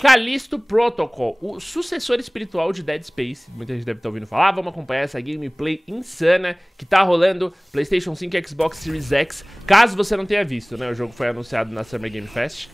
Callisto Protocol, o sucessor espiritual de Dead Space. Muita gente deve estar ouvindo falar. Vamos acompanhar essa gameplay insana que tá rolando PlayStation 5 e Xbox Series X. Caso você não tenha visto, né? O jogo foi anunciado na Summer Game Fest.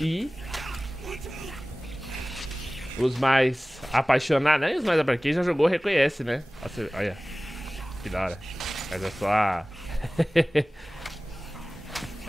E os mais apaixonados, né? Os mais apaixonados. Quem já jogou reconhece, né? Olha, que da hora. Mas é só.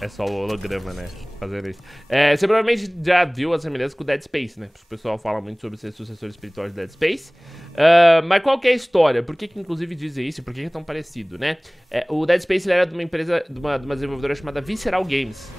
é só o holograma, né? Fazendo isso. É, você provavelmente já viu as semelhanças com Dead Space, né? O pessoal fala muito sobre ser sucessor espiritual de Dead Space. Uh, mas qual que é a história? Por que, que inclusive dizem isso? Por que, que é tão parecido, né? É, o Dead Space era de uma empresa, de uma, de uma desenvolvedora chamada Visceral Games.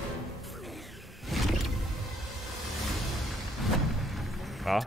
Ó,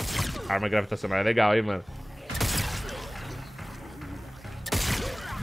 arma gravitacional é legal, hein, mano.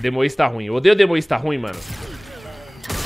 Demoísta ruim. Eu odeio Demoísta ruim, mano.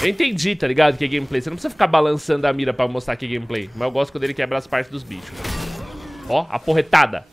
Eu entendi, tá ligado, que é gameplay. Você não precisa ficar balançando a mira pra mostrar que é gameplay. Mas eu gosto quando ele quebra as partes dos bichos. Ó, a porretada.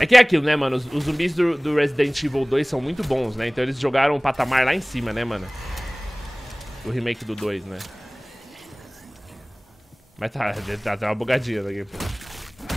É que é aquilo, né, mano? Os, os zumbis do, do, Resident Evil 2 são muito bons, né? Então eles jogaram o patamar lá em cima, né, mano? O remake do 2, né? Mas tá, tá, tá uma bugadinha na gameplay.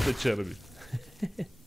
Tô tirando, bicho.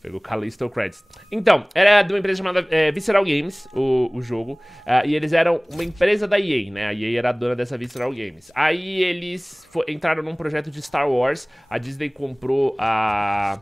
Pegou Callisto Credits. Então, era de uma empresa chamada é, Visceral Games, o, o jogo. Uh, e eles eram uma empresa da EA, né? A EA era a dona dessa Visceral Games. Aí eles entraram num projeto de Star Wars. A Disney comprou a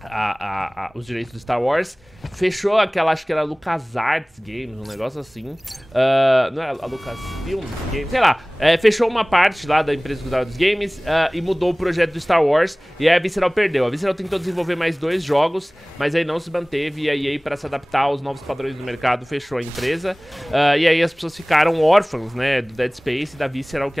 a, a, a, os direitos do Star Wars. Fechou aquela, acho que era LucasArts Games, um negócio assim. Uh, não era a Lucasfilm Games, sei lá. É, fechou uma parte lá da empresa que dos games uh, e mudou o projeto do Star Wars. E aí a Visceral perdeu. A Visceral tentou desenvolver mais dois jogos, mas aí não se manteve. E a EA, para se adaptar aos novos padrões do mercado, fechou a empresa. Uh, e aí as pessoas ficaram órfãos, né, do Dead Space e da Visceral, que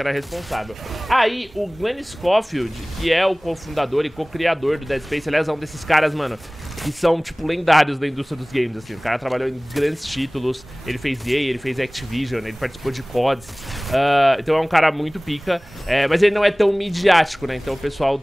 era responsável. Aí o Glenn Schofield, que é o cofundador e co-criador do Dead Space, aliás, é um desses caras, mano, que são, tipo, lendários da indústria dos games, assim. O cara trabalhou em grandes títulos, ele fez EA, ele fez Activision, ele participou de CODs. Uh, então é um cara muito pica, é, mas ele não é tão midiático, né? Então o pessoal...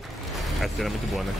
Essa cena é muito boa, né?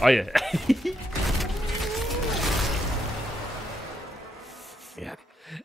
Olha.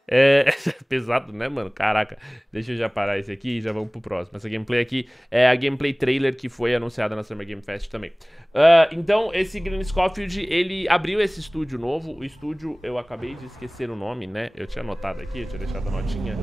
É, pesado, né, mano? Caraca. Deixa eu já parar esse aqui e já vamos pro próximo. Essa gameplay aqui é a gameplay trailer que foi anunciada na Summer Game Fest também. Uh, então, esse Green Scofield, ele abriu esse estúdio novo. O estúdio, eu acabei de esquecer o nome, né? Eu tinha anotado aqui, eu tinha deixado a notinha.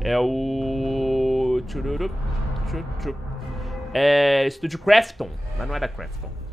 É o... É... Estúdio Crafton. Mas não da Crafton.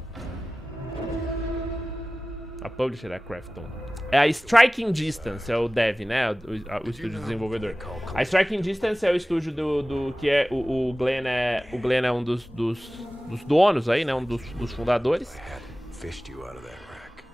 A publisher é Crafton. É a Striking Distance, é o dev, né? O, o, estúdio desenvolvedor. A Striking Distance é o estúdio do, do que é o, o Glenn é o Glenn é um dos, dos, dos donos aí, né? Um dos, dos fundadores.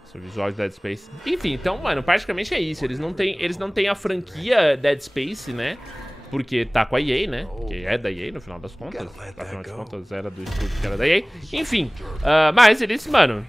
São visuais Dead Space. Enfim, então, mano, praticamente é isso. Eles não têm, eles não têm a franquia Dead Space, né? Porque tá com a EA, né? Que é da EA no final das contas. Afinal de contas, era do estúdio que era da EA. Enfim, uh, mas eles, mano,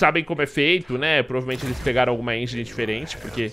sabem como é feito, né? Provavelmente eles pegaram alguma engine diferente, porque...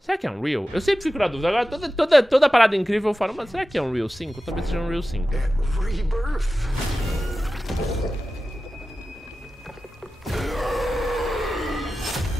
Será que é Unreal? Eu sempre fico na dúvida. Agora, toda, toda, toda parada incrível eu falo, mas será que é Unreal 5? Talvez seja Unreal 5.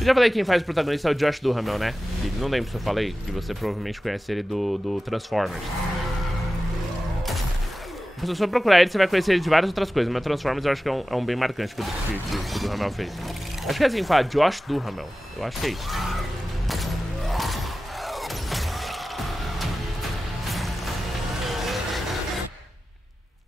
Eu já falei que quem faz o protagonista é o Josh Duhamel, né? não lembro se eu falei, que você provavelmente conhece ele do, do Transformers. Se você procurar ele, você vai conhecer ele de várias outras coisas. Mas Transformers eu acho que é um, é um bem marcante que o, que, que, que o Duhamel fez. Acho que é assim que fala, Josh Duhamel. Eu acho que é isso.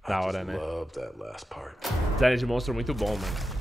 Da hora, né? Design de monstro muito bom, mano.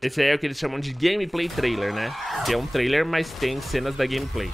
Esse aí é o que eles chamam de gameplay trailer, né? Que é um trailer, mas tem cenas da gameplay.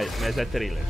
Mas, mas é trailer.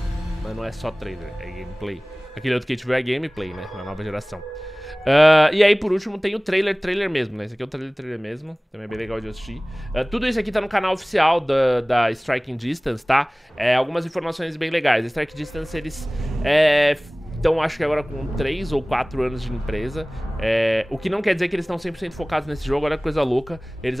Mas não é só trailer, é gameplay. Aquele outro que a gente viu é gameplay, né? Na nova geração. Uh, e aí, por último, tem o trailer, trailer mesmo, né? Esse aqui é o trailer, trailer mesmo. Também é bem legal de assistir. Uh, tudo isso aqui tá no canal oficial da, da Striking Distance, tá? É, algumas informações bem legais. Striking Distance, eles é, então, acho que agora com 3 ou 4 anos de empresa. É, o que não quer dizer que eles estão 100% focados nesse jogo, olha que coisa louca. Eles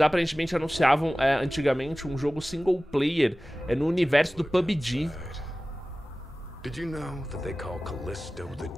aparentemente anunciavam é, antigamente um jogo single player é, no universo do PUBG.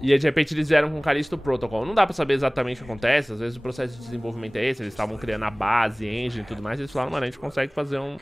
E de repente eles vieram com Callisto Protocol. Não dá pra saber exatamente o que acontece, às vezes o processo de desenvolvimento é esse, eles estavam criando a base, engine e tudo mais, e eles falaram, mano, a gente consegue fazer um,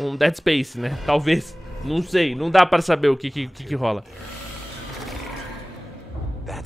um Dead Space, né? Talvez. Não sei, não dá pra saber o que que, que, que rola.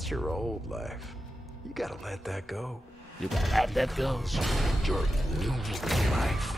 That's your old life. You gotta let that go. You gotta let that go. Your new life.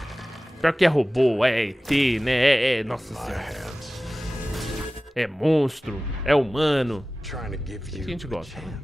Pior que é robô, é ET, né? É, é nossa senhora. É monstro, é humano. O que a gente gosta, né?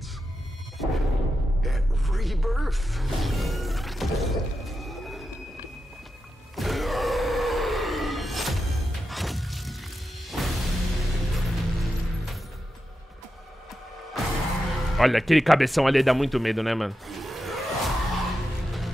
Olha, aquele cabeção ali dá muito medo, né, mano?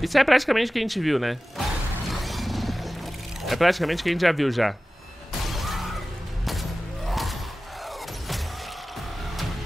Isso é praticamente o que a gente viu, né? É praticamente o que a gente já viu já.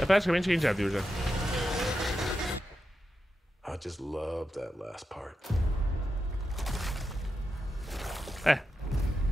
É praticamente o que a gente já viu já. I just love that last part. É.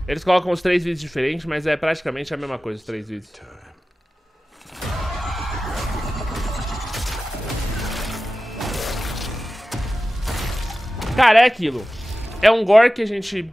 Eles colocam os três vídeos diferentes, mas é praticamente a mesma coisa, os três vídeos. Cara, é aquilo. É um gore que a gente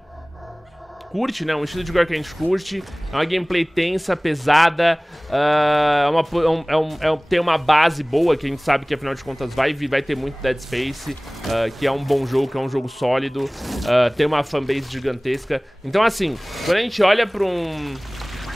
curte, né? Um estilo de gore que a gente curte. É uma gameplay tensa, pesada. Uh, uma, é é um, é um, tem uma base boa, que a gente sabe que afinal de contas vai, vai ter muito Dead Space. Uh, que é um bom jogo, que é um jogo sólido. Uh, tem uma fanbase gigantesca. Então, assim, quando a gente olha pra um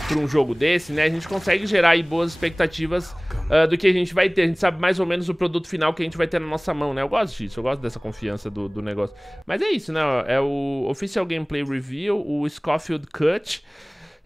para um jogo desse, né, a gente consegue gerar aí boas expectativas uh, do que a gente vai ter. A gente sabe mais ou menos o produto final que a gente vai ter na nossa mão, né? Eu gosto disso, eu gosto dessa confiança do, do negócio. Mas é isso, né? É o Official Gameplay Review, o Scofield Cut.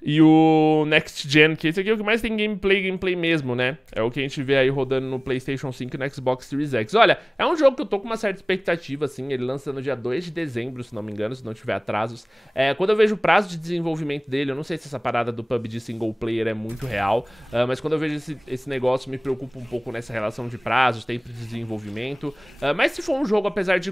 E o Next Gen, que esse aqui é o que mais tem gameplay, gameplay mesmo, né? É o que a gente vê aí rodando no PlayStation 5 e no Xbox Series X. Olha, é um jogo que eu tô com uma certa expectativa, assim. Ele lança no dia 2 de dezembro, se não me engano, se não tiver atrasos. É, quando eu vejo o prazo de desenvolvimento dele, eu não sei se essa parada do PUBG single player é muito real, uh, mas quando eu vejo esse, esse negócio, me preocupa um pouco nessa relação de prazos, tempo de desenvolvimento. Uh, mas se for um jogo, apesar de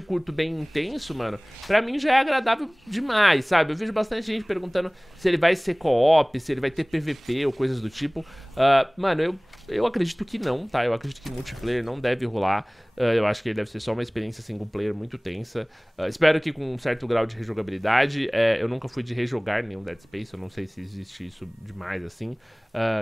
curto, bem intenso, mano, pra mim já é agradável demais, sabe? Eu vejo bastante gente perguntando se ele vai ser co co-op, se ele vai ter PVP ou coisas do tipo. Uh, mano, eu, eu acredito que não, tá? Eu acredito que multiplayer não deve rolar. Uh, eu acho que ele deve ser só uma experiência single player muito tensa. Uh, espero que com um certo grau de rejogabilidade. É, eu nunca fui de rejogar nenhum Dead Space, eu não sei se existe isso demais assim.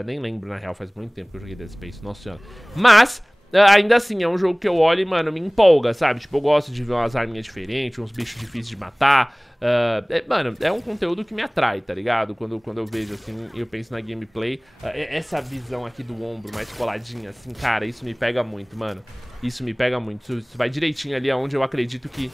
nem lembro, na real, faz muito tempo que eu joguei Dead Space, nossa senhora. Mas, ainda assim, é um jogo que eu olho e, mano, me empolga, sabe? Tipo, eu gosto de ver umas arminhas diferentes, uns bichos difíceis de matar. Uh, é, mano, é um conteúdo que me atrai, tá ligado? Quando, quando eu vejo, assim, eu penso na gameplay. Uh, essa visão aqui do ombro mais coladinha, assim, cara, isso me pega muito, mano. Isso me pega muito. Isso, isso vai direitinho ali aonde eu acredito que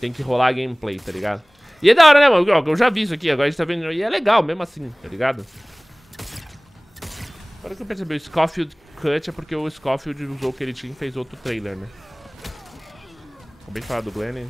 tem que rolar a gameplay, tá ligado? E é da hora, né, mano? Eu já vi isso aqui, agora a gente tá vendo. E é legal mesmo assim, tá ligado? Agora que eu percebi, o Scofield Cut é porque o Scofield usou o que ele tinha e fez outro trailer, né? Acabei de falar do Glenn,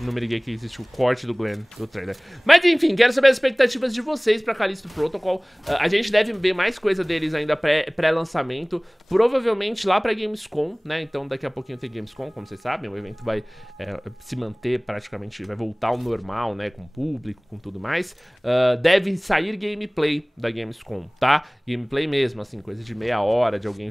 liguei que existe o corte do Glenn do trailer. Mas enfim, quero saber as expectativas de vocês pra Callisto Protocol. Uh, a gente deve ver mais coisa deles ainda pré-lançamento. Pré provavelmente lá pra Gamescom, né? Então daqui a pouquinho tem Gamescom, como vocês sabem. O evento vai é, se manter praticamente, vai voltar ao normal, né? Com público, com tudo mais. Uh, deve sair gameplay da Gamescom, tá? Gameplay mesmo, assim, coisa de meia hora de alguém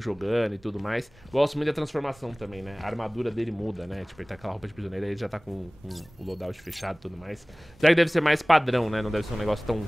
jogando e tudo mais. Gosto muito da transformação também, né? A armadura dele muda, né? Tipo, ele tá com aquela roupa de prisioneiro, aí ele já tá com, com o loadout fechado e tudo mais. Será que deve ser mais padrão, né? Não deve ser um negócio tão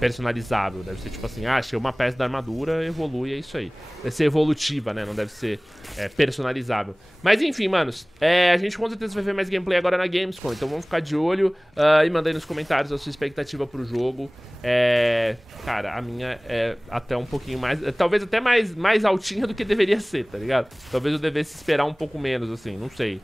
personalizável. Deve ser tipo assim, ah, achei uma peça da armadura, evolui, é isso aí. Deve ser evolutiva, né? Não deve ser é, personalizável. Mas enfim, manos, é, a gente com certeza vai ver mais gameplay agora na Gamescom. Então vamos ficar de olho uh, e manda aí nos comentários a sua expectativa pro jogo. É, cara, a minha é até um pouquinho mais... É, talvez até mais, mais altinha do que deveria ser, tá ligado? Talvez eu devesse esperar um pouco menos, assim, não sei.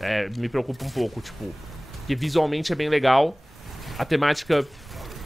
É, me preocupa um pouco, tipo visualmente é bem legal. A temática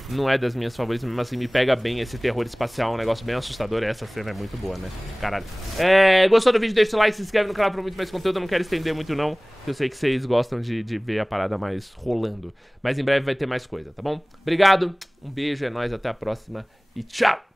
não é das minhas favoritas, mas assim, me pega bem esse terror espacial, um negócio bem assustador. Essa cena é muito boa, né? Caralho. É, gostou do vídeo? Deixa o like, se inscreve no canal pra muito mais conteúdo. Eu não quero estender muito, não, eu sei que vocês gostam de, de ver a parada mais rolando. Mas em breve vai ter mais coisa, tá bom? Obrigado, um beijo, é nóis, até a próxima e tchau!